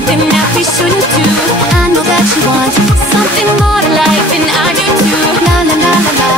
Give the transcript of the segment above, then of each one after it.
something that we shouldn't do. I know that you want something more to life and I do too. La la la la la.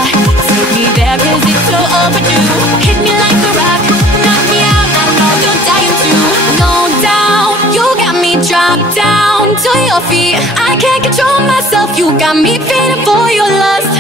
Take me there cause it's so overdue. Hit me like a rock, knock me out I know you're dying to No doubt, you got me dropped down to your feet. I can't control myself, you got me feeling for your lust.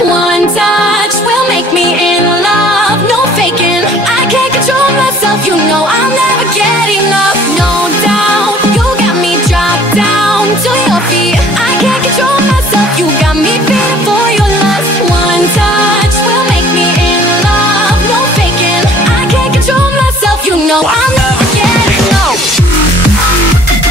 Feet. I can't control myself. You got me feeling for your lust. One touch will make me in love. No faking. I can't control myself. You know I'm